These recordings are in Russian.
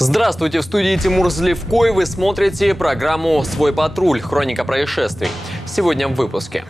Здравствуйте, в студии Тимур Злевкой. Вы смотрите программу «Свой патруль. Хроника происшествий». Сегодня в выпуске.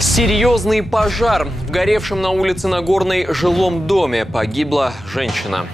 Серьезный пожар. В горевшем на улице Нагорной жилом доме погибла женщина.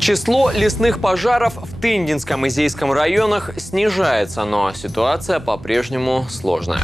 Число лесных пожаров в Тындинском и Зейском районах снижается, но ситуация по-прежнему сложная.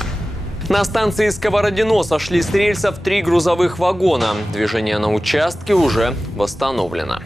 На станции Сковородино сошли с рельсов три грузовых вагона. Движение на участке уже восстановлено.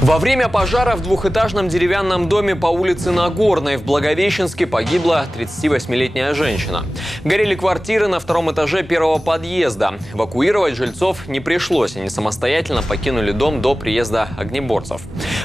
Во время пожара в двухэтажном деревянном доме по улице Нагорной в Благовещенске погибла 38-летняя женщина. Горели квартиры на втором этаже первого подъезда. Эвакуировать жильцов не пришлось. Они самостоятельно покинули дом до приезда огнеборцев.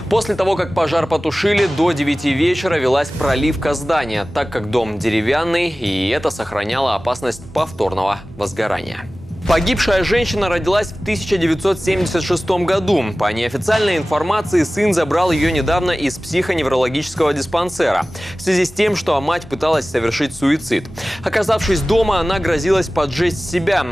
После того, как пожар потушили, до 9 вечера велась проливка здания, так как дом деревянный, и это сохраняло опасность повторного возгорания. Погибшая женщина родилась в 1976 году. По неофициальной информации, сын забрал ее недавно из психоневрологического диспансера в связи с тем, что мать пыталась совершить суицид. Оказавшись дома, она грозилась поджечь себя,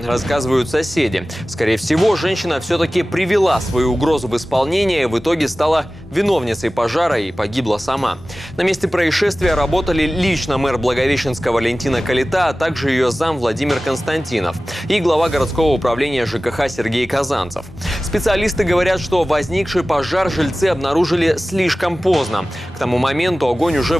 рассказывают соседи. Скорее всего, женщина все-таки привела свою угрозу в исполнение и в итоге стала виновницей пожара и погибла сама. На месте происшествия работали лично мэр Благовещенска Валентина Калита, а также ее зам Владимир Константинов и глава городского управления ЖКХ Сергей Казанцев. Специалисты говорят, что возникший пожар жильцы обнаружили слишком поздно. К тому моменту огонь уже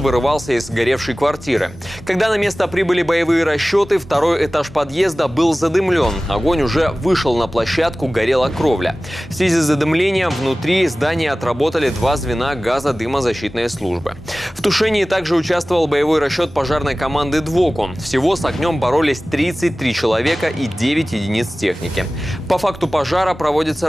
вырывался из горевшей квартиры. Когда на место прибыли боевые расчеты, второй этаж подъезда был задымлен. Огонь уже вышел на площадку, горела кровля. В связи с задымлением внутри здания отработали два звена газодымозащитной службы. В тушении также участвовал боевой расчет пожарной команды «Двокон». Всего с огнем боролись 33 человека и 9 единиц техники. По факту пожара проводится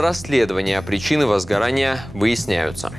расследование, а причины возгорания выясняются.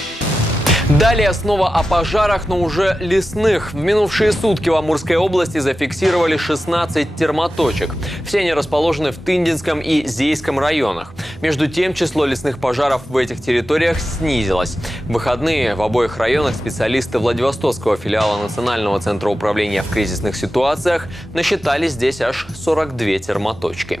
Далее снова о пожарах, но уже лесных. В минувшие сутки в Амурской области зафиксировали 16 термоточек. Все они расположены в Тындинском и Зейском районах. Между тем, число лесных пожаров в этих территориях снизилось. В выходные в обоих районах специалисты Владивостокского филиала Национального центра управления в кризисных ситуациях насчитали здесь аж 42 термоточки.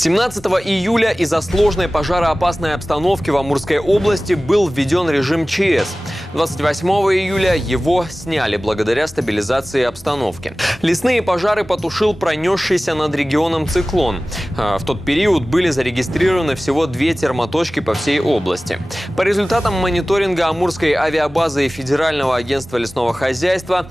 17 июля из-за сложной пожароопасной обстановки в Амурской области был введен режим ЧС. 28 июля его сняли благодаря стабилизации обстановки. Лесные пожары потушил пронесшийся над регионом циклон. А, в тот период были зарегистрированы всего две термоточки по всей области. По результатам мониторинга Амурской авиабазы и Федерального агентства лесного хозяйства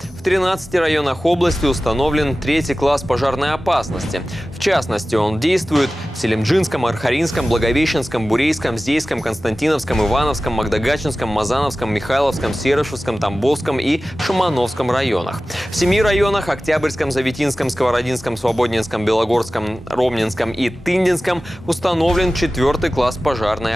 в 13 районах области установлен третий класс пожарной опасности. В частности, он действует в Селимджинском, Архаринском, Благовещенском, Бурейском, Здейском, Константиновском, Ивановском, Магдагачинском, Мазановском, Михайловском, Серышевском, Тамбовском и Шумановском районах. В семи районах – Октябрьском, Заветинском, Сковородинском, Свободнинском, Белогорском, Ромнинском и Тындинском – установлен четвертый класс пожарной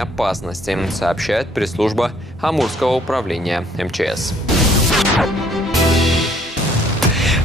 опасности, сообщает пресс-служба Амурского управления МЧС.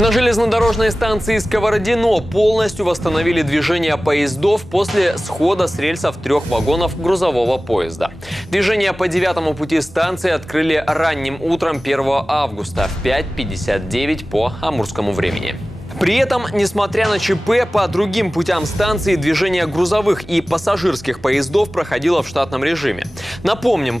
На железнодорожной станции Сковородино полностью восстановили движение поездов после схода с рельсов трех вагонов грузового поезда. Движение по девятому пути станции открыли ранним утром 1 августа в 5.59 по амурскому времени. При этом, несмотря на ЧП, по другим путям станции движение грузовых и пассажирских поездов проходило в штатном режиме. Напомним,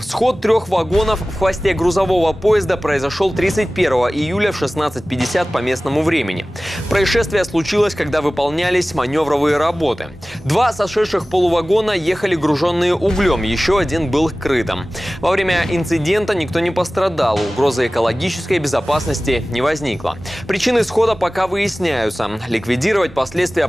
сход трех вагонов в хвосте грузового поезда произошел 31 июля в 16.50 по местному времени. Происшествие случилось, когда выполнялись маневровые работы. Два сошедших полувагона ехали груженные углем, еще один был крытым. Во время инцидента никто не пострадал, угрозы экологической безопасности не возникло. Причины схода пока выясняются. Ликвидировать последствия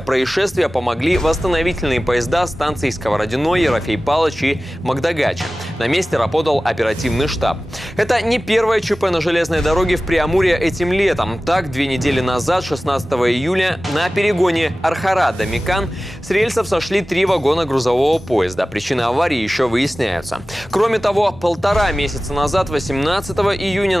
происшествия помогли восстановительные поезда станций Сковородино, Ерофей Палыч и Магдагача. На месте работал оперативный штаб. Это не первое ЧП на железной дороге в Приамуре этим летом. Так, две недели назад, 16 июля, на перегоне Архарада-Микан с рельсов сошли три вагона грузового поезда. Причины аварии еще выясняются. Кроме того, полтора месяца назад, 18 июня,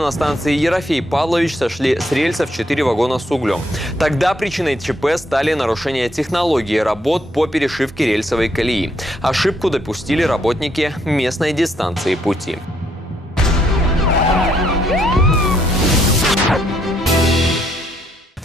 на станции Ерофей Павлович сошли с рельсов четыре вагона с углем. Тогда причиной ЧП стали нарушения технологии работ по перешивке рельсовой колеи. Ошибку допустили работники местной дистанции пути.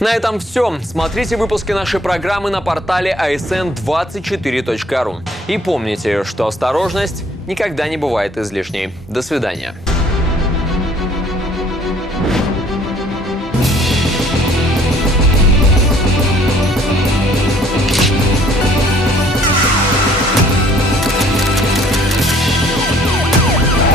На этом все. Смотрите выпуски нашей программы на портале asn24.ru. И помните, что осторожность никогда не бывает излишней. До свидания.